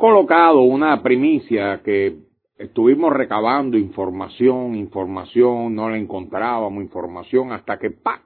colocado una primicia que estuvimos recabando información, información, no la encontrábamos, información, hasta que ¡pac!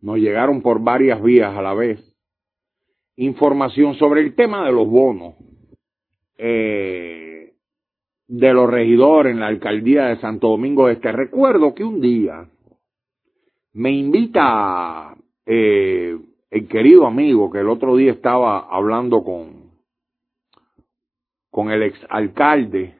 nos llegaron por varias vías a la vez información sobre el tema de los bonos eh, de los regidores en la alcaldía de Santo Domingo Este. Recuerdo que un día me invita eh, el querido amigo que el otro día estaba hablando con, con el exalcalde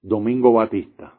Domingo Batista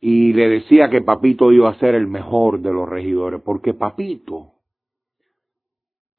y le decía que Papito iba a ser el mejor de los regidores, porque Papito,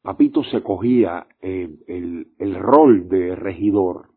Papito se cogía eh, el, el rol de regidor,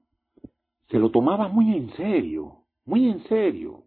se lo tomaba muy en serio, muy en serio.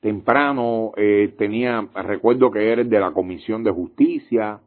Temprano eh, tenía, recuerdo que era de la Comisión de Justicia,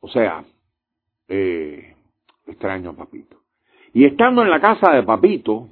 o sea, eh, extraño a Papito. Y estando en la casa de Papito,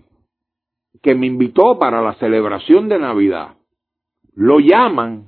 que me invitó para la celebración de Navidad, lo llaman.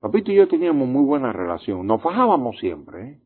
Papito y yo teníamos muy buena relación, nos fajábamos siempre. ¿eh?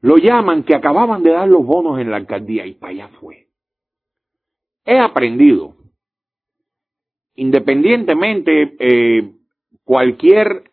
Lo llaman que acababan de dar los bonos en la alcaldía y para allá fue. He aprendido, independientemente eh, cualquier,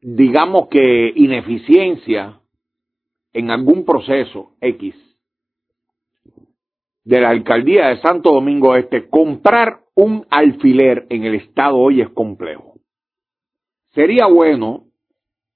digamos que ineficiencia en algún proceso X de la alcaldía de Santo Domingo Este, comprar un alfiler en el estado hoy es complejo. Sería bueno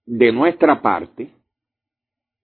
de nuestra parte,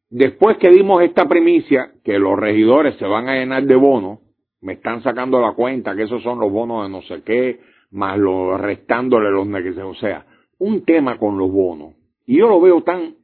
después que dimos esta primicia, que los regidores se van a llenar de bonos, me están sacando la cuenta que esos son los bonos de no sé qué, más los restándole los negocios, o sea, un tema con los bonos. Y yo lo veo tan,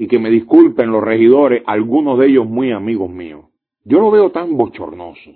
y que me disculpen los regidores, algunos de ellos muy amigos míos, yo lo veo tan bochornoso,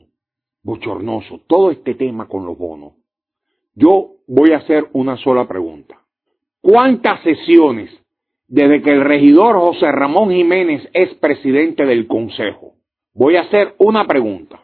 bochornoso, todo este tema con los bonos. Yo voy a hacer una sola pregunta. ¿Cuántas sesiones desde que el regidor José Ramón Jiménez es presidente del Consejo? Voy a hacer una pregunta.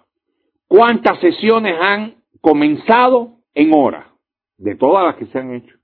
¿Cuántas sesiones han comenzado en hora? De todas las que se han hecho,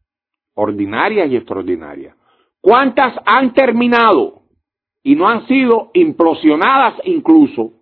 ordinarias y extraordinarias. ¿Cuántas han terminado y no han sido implosionadas incluso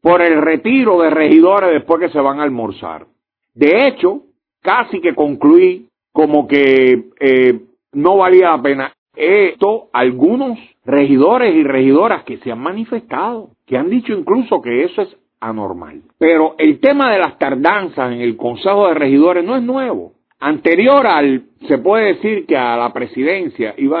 por el retiro de regidores después que se van a almorzar. De hecho, casi que concluí como que eh, no valía la pena. Esto, algunos regidores y regidoras que se han manifestado, que han dicho incluso que eso es anormal. Pero el tema de las tardanzas en el Consejo de Regidores no es nuevo. Anterior al, se puede decir que a la presidencia, iba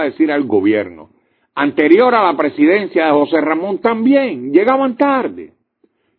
a decir al gobierno, anterior a la presidencia de José Ramón también, llegaban tarde.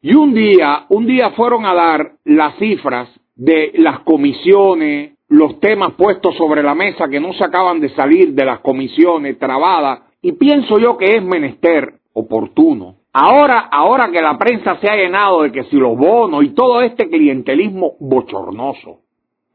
Y un día, un día fueron a dar las cifras de las comisiones, los temas puestos sobre la mesa que no se acaban de salir de las comisiones trabadas, y pienso yo que es menester oportuno. Ahora, ahora que la prensa se ha llenado de que si los bonos y todo este clientelismo bochornoso,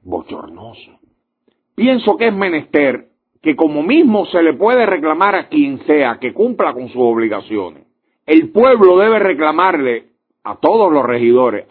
bochornoso, pienso que es menester que como mismo se le puede reclamar a quien sea que cumpla con sus obligaciones, el pueblo debe reclamarle a todos los regidores,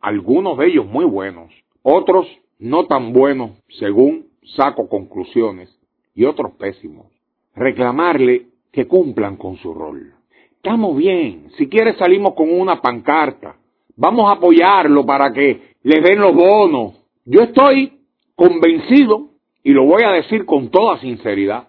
algunos de ellos muy buenos, otros no tan buenos según saco conclusiones y otros pésimos, reclamarle que cumplan con su rol. Estamos bien, si quiere salimos con una pancarta, vamos a apoyarlo para que les den los bonos. Yo estoy convencido, y lo voy a decir con toda sinceridad,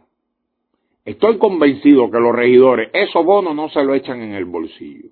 estoy convencido que los regidores esos bonos no se lo echan en el bolsillo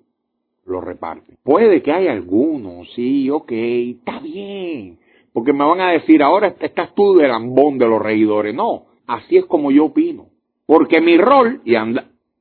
lo reparte. Puede que haya algunos, sí, ok, está bien. Porque me van a decir, ahora estás tú del lambón de los regidores. No, así es como yo opino. Porque mi rol, y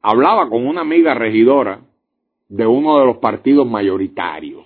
hablaba con una amiga regidora de uno de los partidos mayoritarios,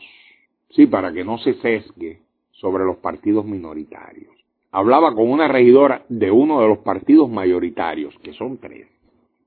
sí, para que no se sesgue sobre los partidos minoritarios. Hablaba con una regidora de uno de los partidos mayoritarios, que son tres,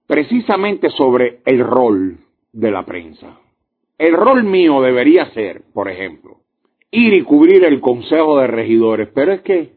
precisamente sobre el rol de la prensa. El rol mío debería ser, por ejemplo, ir y cubrir el Consejo de Regidores, pero es que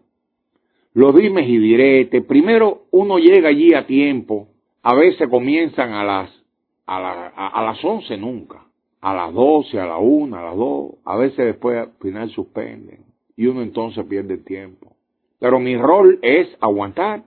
los dimes y diretes, primero uno llega allí a tiempo, a veces comienzan a las, a, a, las once nunca, a las doce, a la una, a las dos, a veces después al final suspenden y uno entonces pierde el tiempo. Pero mi rol es aguantar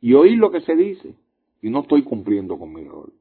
y oír lo que se dice y no estoy cumpliendo con mi rol.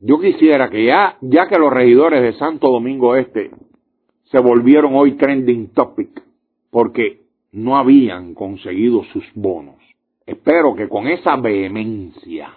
Yo quisiera que ya, ya que los regidores de Santo Domingo Este se volvieron hoy trending topic, porque no habían conseguido sus bonos. Espero que con esa vehemencia,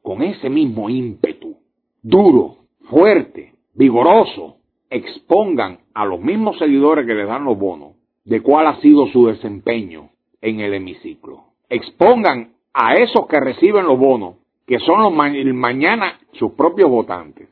con ese mismo ímpetu, duro, fuerte, vigoroso, expongan a los mismos seguidores que les dan los bonos de cuál ha sido su desempeño en el hemiciclo. Expongan a esos que reciben los bonos, que son los mañana sus propios votantes,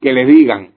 que les digan,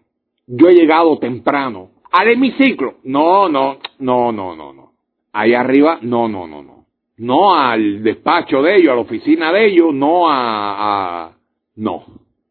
yo he llegado temprano al hemiciclo. No, no, no, no, no, no. Ahí arriba, no, no, no, no. No al despacho de ellos, a la oficina de ellos, no a, a no,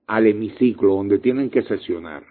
al hemiciclo donde tienen que sesionar.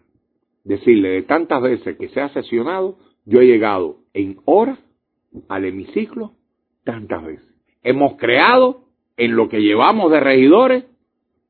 Decirle de tantas veces que se ha sesionado, yo he llegado en hora al hemiciclo tantas veces. Hemos creado en lo que llevamos de regidores,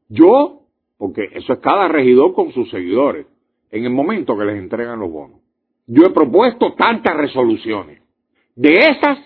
yo, porque eso es cada regidor con sus seguidores, en el momento que les entregan los bonos. Yo he propuesto tantas resoluciones. De esas,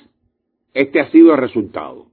este ha sido el resultado.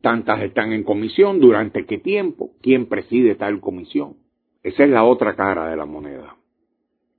Tantas están en comisión, durante qué tiempo, quién preside tal comisión. Esa es la otra cara de la moneda.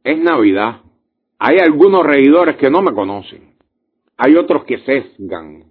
Es Navidad. Hay algunos regidores que no me conocen. Hay otros que sesgan.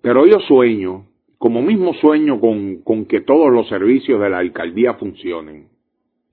Pero yo sueño, como mismo sueño con, con que todos los servicios de la alcaldía funcionen.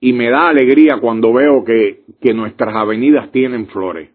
Y me da alegría cuando veo que, que nuestras avenidas tienen flores.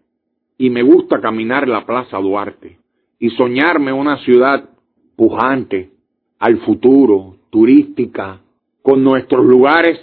Y me gusta caminar la Plaza Duarte y soñarme una ciudad pujante, al futuro, turística, con nuestros lugares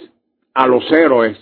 a los héroes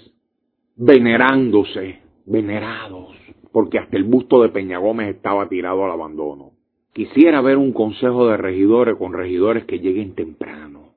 venerándose, venerados, porque hasta el busto de Peña Gómez estaba tirado al abandono. Quisiera ver un consejo de regidores con regidores que lleguen temprano,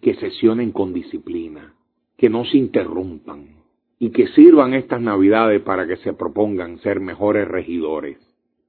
que sesionen con disciplina, que no se interrumpan y que sirvan estas navidades para que se propongan ser mejores regidores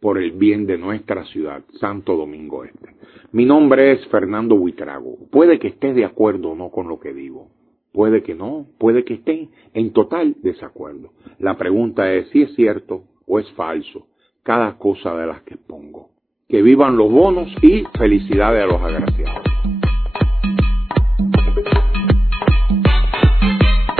por el bien de nuestra ciudad, Santo Domingo Este. Mi nombre es Fernando Huitrago. Puede que esté de acuerdo o no con lo que digo. Puede que no, puede que esté en total desacuerdo. La pregunta es si es cierto o es falso cada cosa de las que pongo. Que vivan los bonos y felicidades a los agraciados.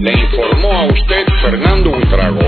Le informó a usted Fernando Buitrago,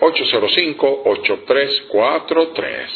809-805-8343.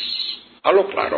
A lo claro.